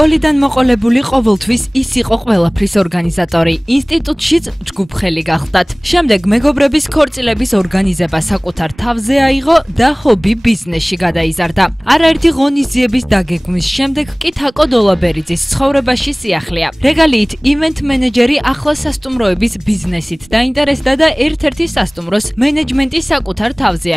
სკოლიდან მოყოლებული ყოველთვის ის იყო ყველაფრის ორგანიზატორი. ინსტიტუტშიც ჯგუფხელი გახდათ. შემდეგ მეგობრების ქორწილების ორგანიზება საკუთარ თავზე აიღო და ჰობი ბიზნესში გადაიზარდა. არაერთი ღონისძიების დაგეგმვის შემდეგ კი თაკო დოლაბერიძის ცხოვრებაში სიახლეა. რეგალიით ივენთ მენეჯერი ახლა სასტუმროების ბიზნესით დაინტერესდა და ერთ-ერთი სასტუმროს მენეჯმენტი საკუთარ თავზე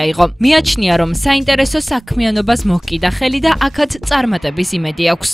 აიღო. მიაჩნია, რომ საინტერესო საქმიანობას მოჰკიდა ხელი და აქაც წარმატების იმედი აქვს.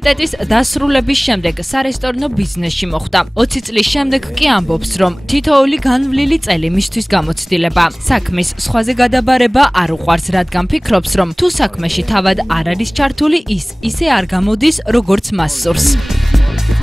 უნივერსიტეტის დასრულების შემდეგ სარესტორნო ბიზნესში მოხვდა. 20 წლის შემდეგ კი ამბობს, რომ თითოეული განვლილი წელი მისთვის გამოცდილება. საქმის სხვაზე გადაბარება არ უყვარს, რადგან ფიქრობს, რომ თუ საქმეში თავად არ არის ჩართული, ის ისე არ გამოდის, როგორც მას სურს.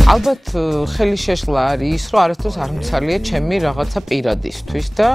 ალბათ ხელი შეშლა არის ის, რომ არასდროს არ მცალია ჩემი რაღაცა პირადისთვის და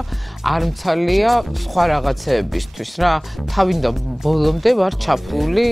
არ მცალია სხვა რაღაცეებისთვის რა. თავინდა ბოლომდე ვარ ჩაფრული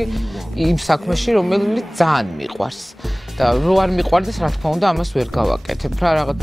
იმ საქმეში, რომელიც ძალიან მიყვარს. და რო არ მიყვარდეს, რა თქმა უნდა, ამას ვერ გავაკეთებ რა რაღაც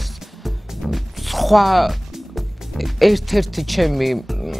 სხვა ერთ-ერთი ჩემი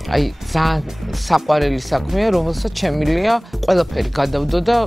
აი ძალიან საყვარელი საქმეა, რომელსაც შემილია ყველაფერი გადავდო და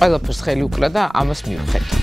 ყველაფერს ხელი უკრა და ამას მივხედა.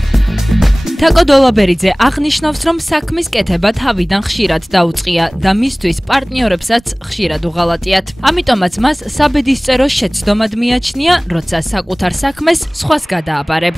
თაკო დოლაბერიძე აღნიშნავს, რომ საქმის კეთება თავიდან ხშირად დაუწყია და მისთვის პარტნიორებსაც ხშირად უღალატიათ. ამიტომაც მას საბედისწერო შეცდომად მიაჩნია, როცა საკუთარ საქმეს სხვას გადააბარებ.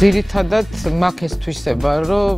ძირითადად მაგ ეს თვისება, რომ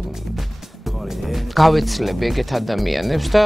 გავეცლები ეგეთ ადამიანებს და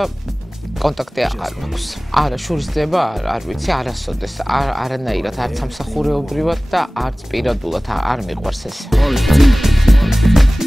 კონტაქტი არ მაქვს. არა, შურისდება არ, არ ვიცი, არასოდეს, არ არანაირად არც სამსახურეობრივად და არც პირადულად არ მიყვარს ეს.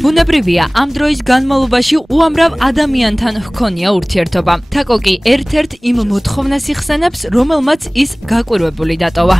ბუნებრივია, ამ დროის განმავლობაში უამრავ ადამიანთან ჰქონია ურთიერთობა. თაკო კი ერთ-ერთ იმ მოთხოვნას იხსენებს, რომელმაც ის გაკვირვებული დატოვა.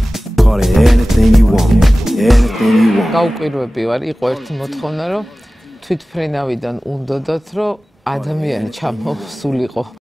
გაუკვირვები ვარ, იყო ერთი მოთხოვნა, რომ თვითფრენავიდან უნდათ, რომ ადამიანი ჩამოსულიყო